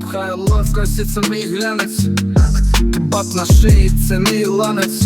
Пхаю ловкості, це мій глянець. Кебаб на шиї, це мій ланець?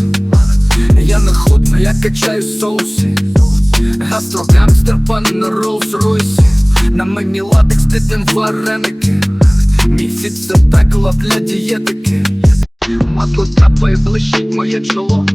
Я не худно, я качаю соусі Гастрогамстер, пане на Роллс-Ройсі На мені латекс, титим вареники. Фіт це пекло для дієтики. Масло трапає, блищить моє чоло.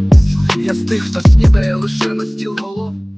Я з тих, хто снідає лише на стіл голов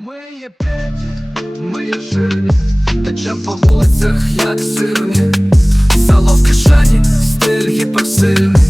Моє п'ять, моє жирні. Течем по вулицях, як сирні. Сало в кишені, стиль гіперсильний.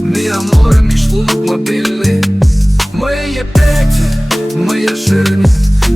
Мій аморе, мій шлунок мобільний. Моє п'ять, моє жирні.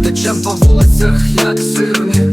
Течем по вулицях, як сирні.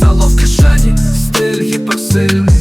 Сало в кишені, стиль гіперсильний.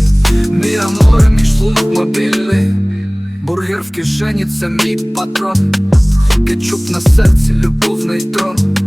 Мій аморе, мій шлунок мобільний. Бургер в кишені, це мій патрон. Кетчуп на серці, любовний трон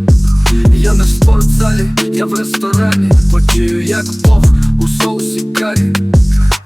не в спортзалі, я в ресторані. Потію як Бог у соусі карі.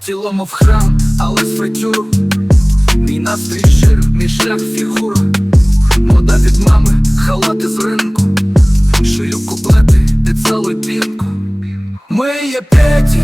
Тіло мов храм, але з фритюру. Мій настрій жир, мій шлях фігура. Мода від мами, халати з ринку. Шию куплети, під залипінку Ми є п'яті,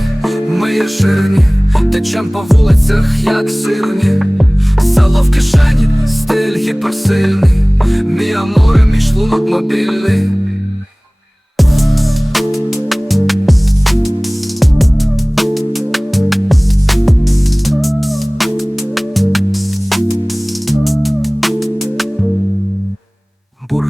ми є жирні. Течем по вулицях, як сирні. Сало в кишені, стиль гіперсильний. Мій аморе, мій шлунок мобільний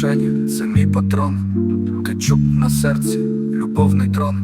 кишені, це мій патрон. Кетчуп на серці, любовний трон.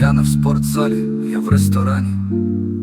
Я не в спортзалі, я в ресторані.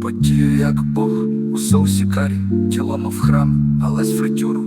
Потію як Бог у соусі карі. Тіло мов храм, але з фритюру.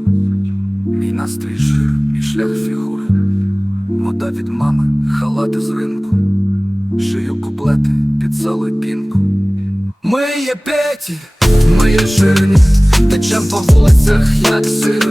Мій настрій жир, мій шлях фігури. Мода від мами, халати з ринку. Шию куплети під залипінку Ми є п'яті, ми є жирні. Течем по вулицях, як сирні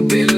в кишені,